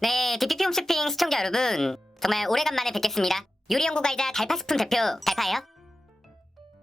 네, DPP 홈쇼핑 시청자 여러분. 정말 오래간만에 뵙겠습니다. 요리연구가이자 달파식품 대표 달파예요.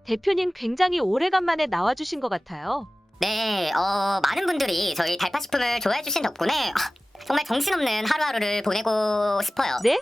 대표님 굉장히 오래간만에 나와주신 것 같아요. 네, 어, 많은 분들이 저희 달파식품을 좋아해주신 덕분에 아, 정말 정신없는 하루하루를 보내고 싶어요. 네?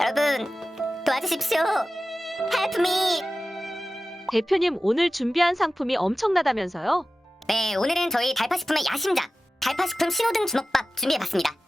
여러분, 도와주십시오. Help me. 대표님 오늘 준비한 상품이 엄청나다면서요? 네, 오늘은 저희 달파식품의 야심작, 달파식품 신호등 주먹밥 준비해봤습니다.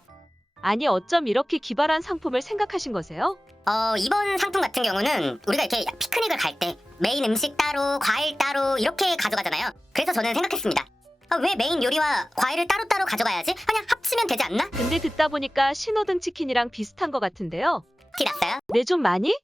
아니 어쩜 이렇게 기발한 상품을 생각하신 거세요? 어, 이번 상품 같은 경우는 우리가 이렇게 피크닉을 갈 때 메인 음식 따로, 과일 따로 이렇게 가져가잖아요. 그래서 저는 생각했습니다. 아, 왜 메인 요리와 과일을 따로따로 가져가야지? 그냥 합치면 되지 않나? 근데 듣다 보니까 신호등 치킨이랑 비슷한 것 같은데요. 티 났어요? 네 좀 많이?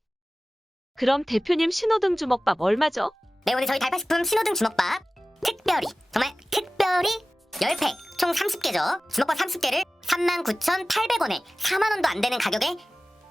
그럼 대표님 신호등 주먹밥 얼마죠? 네, 오늘 저희 달파식품 신호등 주먹밥 특별히, 정말 특별히 10팩, 총 30개죠. 주먹밥 30개를 39,800원에 4만원도 안 되는 가격에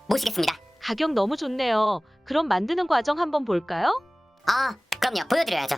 모시겠습니다. 가격 너무 좋네요. 그럼 만드는 과정 한번 볼까요? 아, 그럼요. 보여드려야죠.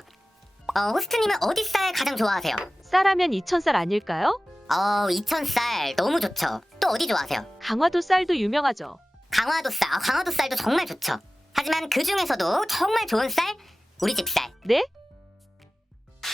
어, 호스트님은 어디 쌀 가장 좋아하세요? 쌀하면 2천쌀 아닐까요? 어, 2,000쌀 너무 좋죠. 또 어디 좋아하세요? 강화도 쌀도 유명하죠. 강화도 쌀, 아, 강화도 쌀도 정말 좋죠. 하지만 그 중에서도 정말 좋은 쌀, 우리 집 쌀. 네?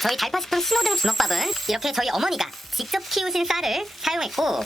저희 달파식품 신호등 주먹밥은 이렇게 저희 어머니가 직접 키우신 쌀을 사용했고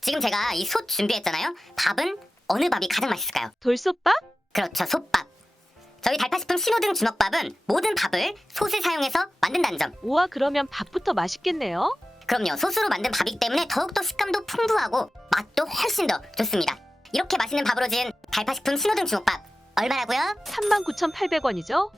지금 제가 이 솥 준비했잖아요. 밥은 어느 밥이 가장 맛있을까요? 돌솥밥? 그렇죠, 솥밥. 저희 달파식품 신호등 주먹밥은 모든 밥을 솥을 사용해서 만든다는 점. 우와 그러면 밥부터 맛있겠네요. 그럼요, 솥으로 만든 밥이기 때문에 더욱더 식감도 풍부하고 맛도 훨씬 더 좋습니다. 이렇게 맛있는 밥으로 지은 달파식품 신호등 주먹밥 얼마라고요? 39,800원이죠?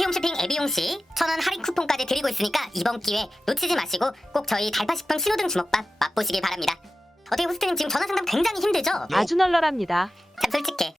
홈 쇼핑 앱 이용 시 1000원 할인 쿠폰까지 드리고 있으니까 이번 기회 놓치지 마시고 꼭 저희 달파식품 신호등 주먹밥 맛보시길 바랍니다. 어떻게 호스트님 지금 전화 상담 굉장히 힘들죠? 아주 널널합니다. 참 솔직해.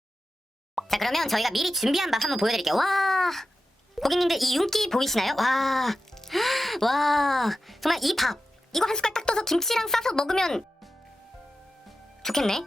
자 그러면 저희가 미리 준비한 밥 한번 보여드릴게요. 와 고객님들 이 윤기 보이시나요? 와, 와 정말 이 밥 이거 한 숟갈 딱 떠서 김치랑 싸서 먹으면 좋겠네.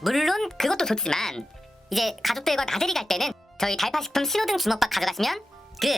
물론 그것도 좋지만 이제 가족들과 나들이 갈 때는 저희 달파식품 신호등 주먹밥 가져가시면 끝.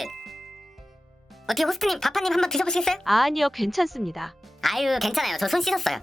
어떻게 호스트님 밥한입 한번 드셔보시겠어요? 아니요 괜찮습니다. 아유 괜찮아요. 저 손 씻었어요.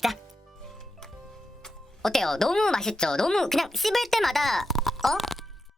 자 어때요? 너무 맛있죠? 너무 그냥 씹을 때마다 어?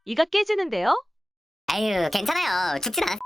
이가 깨지는데요? 아유 괜찮아요. 죽진 않았.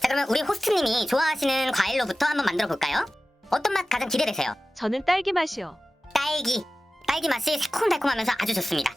자 그러면 우리 호스트님이 좋아하시는 과일로부터 한번 만들어 볼까요? 어떤 맛 가장 기대되세요? 저는 딸기 맛이요. 딸기. 딸기 맛이 새콤달콤하면서 아주 좋습니다.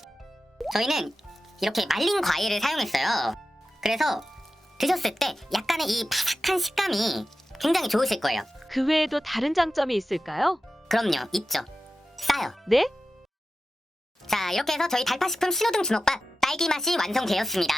저희는 이렇게 말린 과일을 사용했어요. 그래서 드셨을 때 약간의 이 바삭한 식감이 굉장히 좋으실 거예요. 그 외에도 다른 장점이 있을까요? 그럼요, 있죠. 싸요. 네? 자, 이렇게 해서 저희 달파식품 신호등 주먹밥 딸기 맛이 완성되었습니다.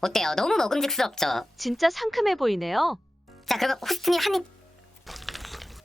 어때요? 너무 먹음직스럽죠? 진짜 상큼해 보이네요. 자, 그러면 호스트님 한 입.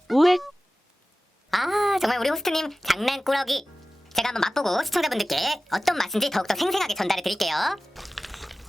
우액 아, 정말 우리 호스트님 장난꾸러기. 제가 한번 맛보고 시청자분들께 어떤 맛인지 더욱더 생생하게 전달해 드릴게요.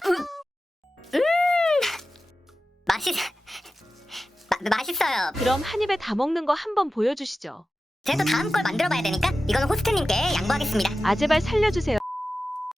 음, 음, 맛있, 마, 맛있어요. 그럼 한 입에 다 먹는 거 한번 보여주시죠. 제가 또 다음 걸 만들어 봐야 되니까 이거는 호스트님께 양보하겠습니다. 아 제발 살려주세요.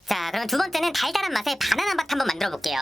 자, 그럼 두 번째는 달달한 맛의 바나나 맛 한번 만들어 볼게요.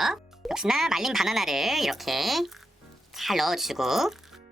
역시나 말린 바나나를 이렇게 잘 넣어주고.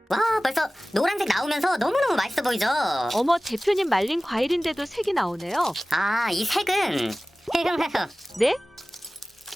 와, 벌써 노란색 나오면서 너무너무 맛있어 보이죠? 어머 대표님 말린 과일인데도 색이 나오네요. 아, 이 색은. 네?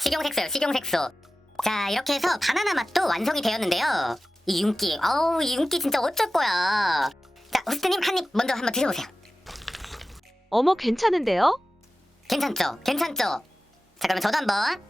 식용색소요, 식용색소. 자, 이렇게 해서 바나나 맛도 완성이 되었는데요. 이 윤기, 어우, 이 윤기 진짜 어쩔 거야. 자, 호스트님 한 입 먼저 한번 드셔보세요. 어머 괜찮은데요? 괜찮죠? 괜찮죠? 자, 그러면 저도 한번.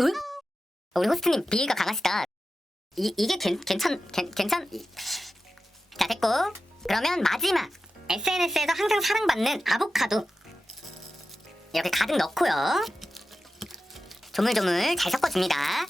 응? 우리 호스트님 비위가 강하시다. 이, 이게 괜, 괜찮, 괜, 괜찮? 자, 됐고. 그러면 마지막. SNS에서 항상 사랑받는 아보카도. 이렇게 가득 넣고요. 조물조물 잘 섞어줍니다.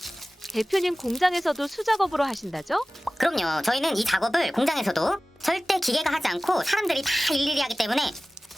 대표님 공장에서도 수작업으로 하신다죠? 그럼요. 저희는 이 작업을 공장에서도 절대 기계가 하지 않고 사람들이 다 일일이 하기 때문에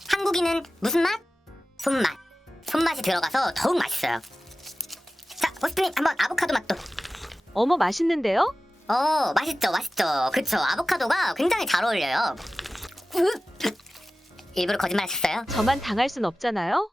한국인은 무슨 맛? 손맛. 손맛이 들어가서 더욱 맛있어요. 자, 호스트님 한번 아보카도 맛도. 어머 맛있는데요? 어, 맛있죠, 맛있죠. 그쵸. 아보카도가 굉장히 잘 어울려요. 일부러 거짓말 하셨어요? 저만 당할 순 없잖아요.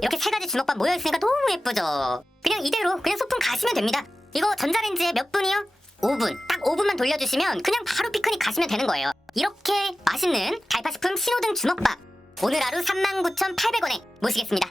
이렇게 세 가지 주먹밥 모여있으니까 너무 예쁘죠? 그냥 이대로 그냥 소풍 가시면 됩니다. 이거 전자레인지에 몇 분이요? 5분 딱 5분만 돌려주시면 그냥 바로 피크닉 가시면 되는 거예요 이렇게 맛있는 달파식품 신호등 주먹밥 오늘 하루 39,800원에 모시겠습니다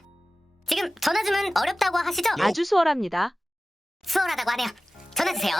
지금 전화 주문 어렵다고 하시죠? 아주 수월합니다. 수월하다고 하네요 전화 주세요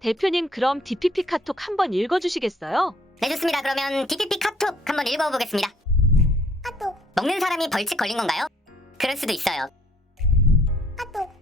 대표님 그럼 DPP 카톡 한번 읽어주시겠어요? 네 좋습니다 그러면 DPP 카톡 한번 읽어보겠습니다 먹는 사람이 벌칙 걸린 건가요? 그럴 수도 있어요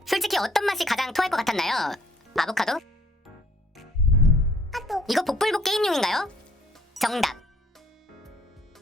솔직히 어떤 맛이 가장 토할 것 같았나요? 아보카도? 이거 복불복 게임용인가요? 정답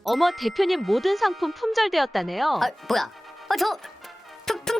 어머 대표님 모든 상품 품절되었다네요. 아 뭐야 어 저 품절?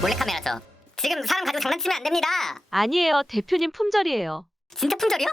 몰래카메라죠 지금 사람 가지고 장난치면 안 됩니다 아니에요 대표님 품절이에요. 진짜 품절이요?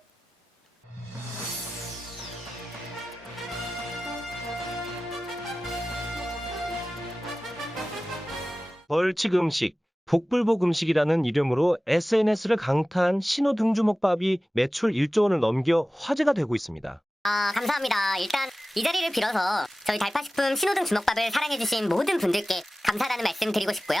벌칙 음식, 복불복 음식이라는 이름으로 SNS를 강타한 신호 등 주먹밥이 매출 1조 원을 넘겨 화제가 되고 있습니다. 아 감사합니다 일단 이 자리를 빌어서 저희 달파식품 신호등 주먹밥을 사랑해주신 모든 분들께 감사하다는 말씀 드리고 싶고요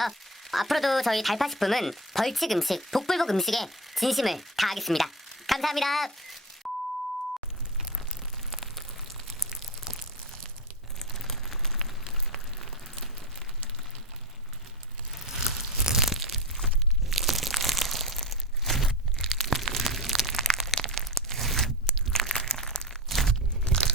앞으로도 저희 달파식품은 벌칙 음식, 복불복 음식에 진심을 다하겠습니다. 감사합니다